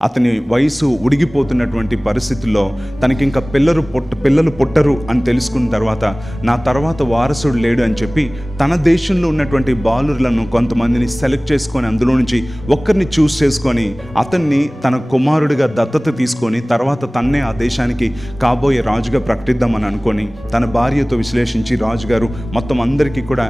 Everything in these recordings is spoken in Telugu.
అతని వయసు ఉడిగిపోతున్నటువంటి పరిస్థితుల్లో తనకి ఇంకా పిల్లలు పుట్ట పిల్లలు పుట్టరు అని తెలుసుకున్న తర్వాత నా తర్వాత వారసుడు లేడు అని చెప్పి తన దేశంలో ఉన్నటువంటి బాలురులను కొంతమందిని సెలెక్ట్ చేసుకొని అందులో నుంచి ఒక్కరిని చూస్ చేసుకొని అతన్ని తన కుమారుడిగా దత్తత తీసుకొని తర్వాత తన్నే ఆ దేశానికి కాబోయే రాజుగా ప్రకటిద్దామని అనుకొని తన భార్యతో విశ్లేషించి రాజుగారు మొత్తం అందరికీ కూడా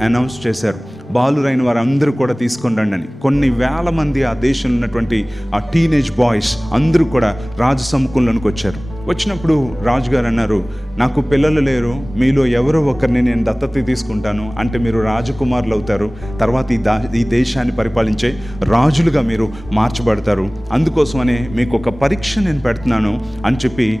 అనౌన్స్ చేశారు. బాలురైన వారందరూ కూడా తీసుకొని రండి అని. కొన్ని వేల మంది ఆ దేశంలో ఉన్నటువంటి ఆ టీనేజ్ బాయ్స్ అందరూ కూడా రాజు సముఖంలోనికి వచ్చారు. వచ్చినప్పుడు రాజుగారు అన్నారు నాకు పిల్లలు లేరు మీలో ఎవరో ఒకరిని నేను దత్తత తీసుకుంటాను. అంటే మీరు రాజకుమారులు అవుతారు తర్వాత ఈ దా ఈ దేశాన్ని పరిపాలించే రాజులుగా మీరు మార్చబడతారు. అందుకోసమనే మీకు ఒక పరీక్ష నేను పెడుతున్నాను అని చెప్పి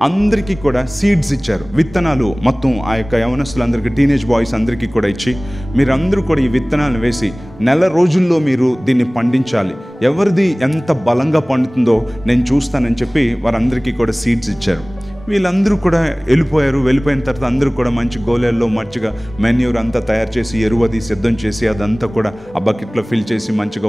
అందరికీ కూడా సీడ్స్ ఇచ్చారు. విత్తనాలు మొత్తం ఆ యొక్క యవనస్తులందరికీ టీనేజ్ బాయ్స్ అందరికీ కూడా ఇచ్చి మీరందరూ కూడా ఈ విత్తనాలు వేసి నెల రోజుల్లో మీరు దీన్ని పండించాలి. ఎవరిది ఎంత బలంగా పండుతుందో నేను చూస్తానని చెప్పి వారందరికీ కూడా సీడ్స్ ఇచ్చారు. వీళ్ళందరూ కూడా వెళ్ళిపోయారు. వెళ్ళిపోయిన తర్వాత అందరూ కూడా మంచి గోలెల్లో మంచిగా మెన్యూర్ అంతా తయారు చేసి ఎరువు అది సిద్ధం చేసి అదంతా కూడా ఆ బకెట్లో ఫిల్ చేసి మంచిగా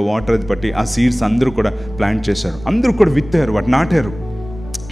వాటర్ అది పట్టి ఆ సీడ్స్ అందరూ కూడా ప్లాంట్ చేశారు. అందరూ కూడా విత్తారు వాటి నాటారు.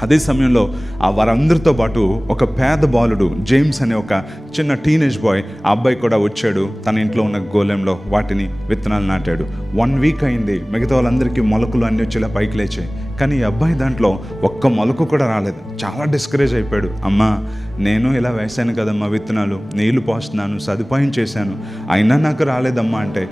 అదే సమయంలో ఆ వారందరితో పాటు ఒక పేద బాలుడు జేమ్స్ అనే ఒక చిన్న టీనేజ్ బాయ్ ఆ అబ్బాయి కూడా వచ్చాడు. తన ఇంట్లో ఉన్న గోళంలో వాటిని విత్తనాలు నాటాడు. వన్ వీక్ అయింది. మిగతా వాళ్ళందరికీ మొలకలు అన్నీ వచ్చేలా పైకి లేచాయి. కానీ ఈ అబ్బాయి దాంట్లో ఒక్క మొలక కూడా రాలేదు. చాలా డిస్కరేజ్ అయిపోయాడు. అమ్మా నేను ఇలా వేశాను కదమ్మా విత్తనాలు. నీళ్ళు పోస్తున్నాను సదుపాయం చేశాను. అయినా నాకు రాలేదమ్మా అంటే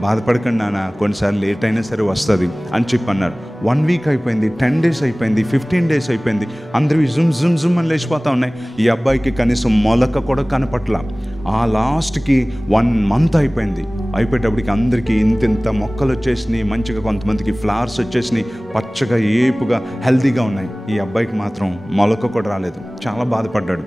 బాధపడకండి నాన్న. కొన్నిసార్లు లేట్ అయినా సరే వస్తుంది అని చెప్పి అన్నారు వన్ వీక్ అయిపోయింది టెన్ డేస్ అయిపోయింది ఫిఫ్టీన్ డేస్ అయిపోయింది. అందరూ జుమ్ జుమ్ జుమ్ అని లేచిపోతా ఉన్నాయి. ఈ అబ్బాయికి కనీసం మొలక కూడా కనపట్ల. ఆ లాస్ట్కి వన్ మంత్ అయిపోయింది. అయిపోయేటప్పటికి అందరికీ ఇంత ఇంత మొక్కలు వచ్చేసినాయి. మంచిగా కొంతమందికి ఫ్లవర్స్ వచ్చేసినాయి. పచ్చగా ఏ ఏపుగా హెల్తీగా ఉన్నాయి. ఈ అబ్బాయికి మాత్రం మొలక కూడా రాలేదు. చాలా బాధపడ్డాడు.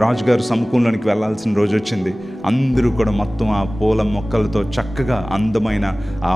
రాజుగారు సమకూలంలోనికి వెళ్ళాల్సిన రోజు వచ్చింది. అందరూ కూడా మొత్తం ఆ పూల మొక్కలతో చక్కగా అందమైన ఆ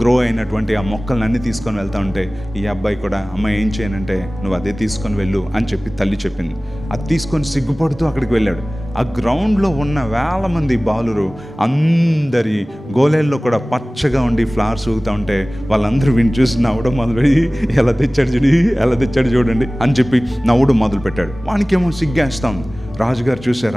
గ్రో అయినటువంటి ఆ మొక్కలను అన్ని తీసుకొని వెళ్తా ఉంటే ఈ అబ్బాయి కూడా అమ్మ ఏం చేయనంటే నువ్వు అదే తీసుకొని వెళ్ళు అని చెప్పి తల్లి చెప్పింది. అది తీసుకొని సిగ్గుపడుతూ అక్కడికి వెళ్ళాడు. ఆ గ్రౌండ్లో ఉన్న వేల మంది బాలురు అందరి గోలెల్లో కూడా పచ్చగా ఉండి ఫ్లవర్స్ ఊగుతూ ఉంటే వాళ్ళందరూ విని చూసి నవ్వడం మొదలుపెట్టి ఎలా తెచ్చాడు చూడి ఎలా తెచ్చాడు చూడండి అని చెప్పి నవ్వడం మొదలు పెట్టాడు వానికేమో సిగ్గేస్తా ఉంది. రాజుగారు చూశారు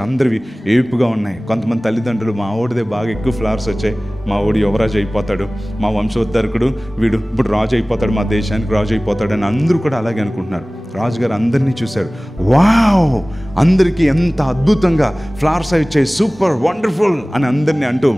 అందరివి ఏపుగా ఉన్నాయి. కొంతమంది తల్లిదండ్రులు మా ఓడిదే బాగా ఎక్కువ ఫ్లవర్స్ వచ్చాయి. మా ఓడి యువరాజు అయిపోతాడు. మా వంశోద్ధరకుడు వీడు ఇప్పుడు రాజు అయిపోతాడు మా దేశానికి రాజు అయిపోతాడు అని అందరూ కూడా అలాగే అనుకుంటున్నారు. రాజుగారు అందరినీ చూశారు. వావ్! అందరికీ ఎంత అద్భుతంగా ఫ్లవర్స్ అవి వచ్చాయి. సూపర్ వండర్ఫుల్ అని అందరినీ అంటూ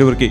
చివరికి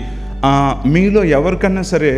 మీలో ఎవరికన్నా సరే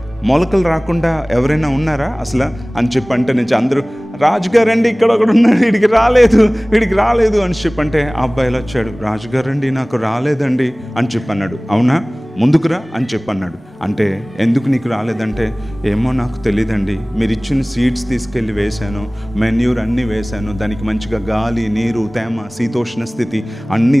మొలకలు రాకుండా ఎవరైనా ఉన్నారా అసలు? అని చెప్పి అంటే నుంచి అందరూ రాజుగారండి ఇక్కడ ఒకడు ఉన్నాడు వీడికి రాలేదు వీడికి రాలేదు అని చెప్పంటే ఆ అబ్బాయి ఇలా వచ్చాడు? రాజుగారండి నాకు రాలేదండి అని చెప్పన్నాడు. అవునా? ముందుకురా అని చెప్పి అన్నాడు అంటే ఎందుకు నీకు రాలేదంటే ఏమో నాకు తెలియదండి మీరు ఇచ్చిన సీడ్స్ తీసుకెళ్ళి వేశాను మెన్యూర్ అన్నీ వేశాను. దానికి మంచిగా గాలి నీరు తేమ శీతోష్ణ స్థితి అన్నీ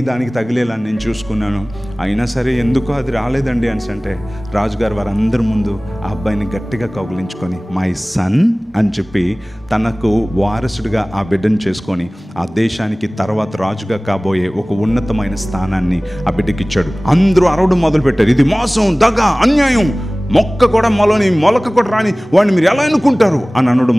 దానికి తగిలేలా నేను చూసుకున్నాను. అయినా సరే ఎందుకో అది రాలేదండి అని అంటే రాజుగారు వారందరి ముందు ఆ అబ్బాయిని గట్టిగా కౌగిలించుకొని మై సన్ అని చెప్పి తనకు వారసుడిగా ఆ బిడ్డను చేసుకొని ఆ దేశానికి తర్వాత రాజుగా కాబోయే ఒక ఉన్నతమైన స్థానాన్ని ఆ బిడ్డకి ఇచ్చాడు. అందరూ అరవడం మొదలుపెట్టారు. ఇది మోసం దగ అన్యాయం. మొక్క కూడా మొలని మొలక కూడా రాని వాడిని మీరు ఎలా అనుకుంటారు అని అనడం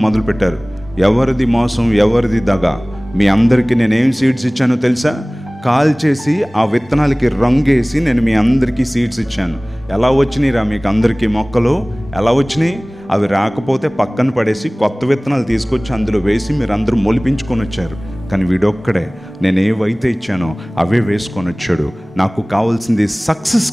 మొదలుపెట్టారు. ఎవరిది మోసం ఎవరిది దగ? మీ అందరికీ నేనేం సీడ్స్ ఇచ్చానో తెలుసా? కాల్ చేసి ఆ విత్తనాలకి రంగేసి నేను మీ అందరికీ సీడ్స్ ఇచ్చాను. ఎలా వచ్చినాయిరా మీకు అందరికీ మొక్కలు? ఎలా వచ్చినాయి? అవి రాకపోతే పక్కన పడేసి కొత్త విత్తనాలు తీసుకొచ్చి అందులో వేసి మీరు అందరూ మొలిపించుకొని వచ్చారు. కానీ వీడొక్కడే. నేను ఏవైతే ఇచ్చానో అవే వేసుకొని వచ్చాడు. నాకు కావాల్సింది సక్సెస్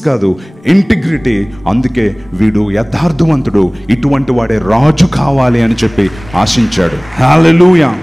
కాదు ఇంటిగ్రిటీ. అందుకే వీడు యథార్థవంతుడు. ఇటువంటి వాడే రాజు కావాలి అని చెప్పి ఆశించాడు. హాలెలూయా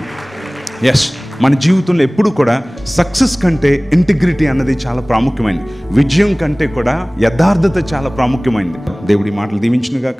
ఎస్ మన జీవితంలో ఎప్పుడు కూడా సక్సెస్ కంటే ఇంటిగ్రిటీ అన్నది చాలా ప్రాముఖ్యమైనది విజయం కంటే కూడా యథార్థత చాలా ప్రాముఖ్యమైనది దేవుడి మాటలు దీవించిన గాక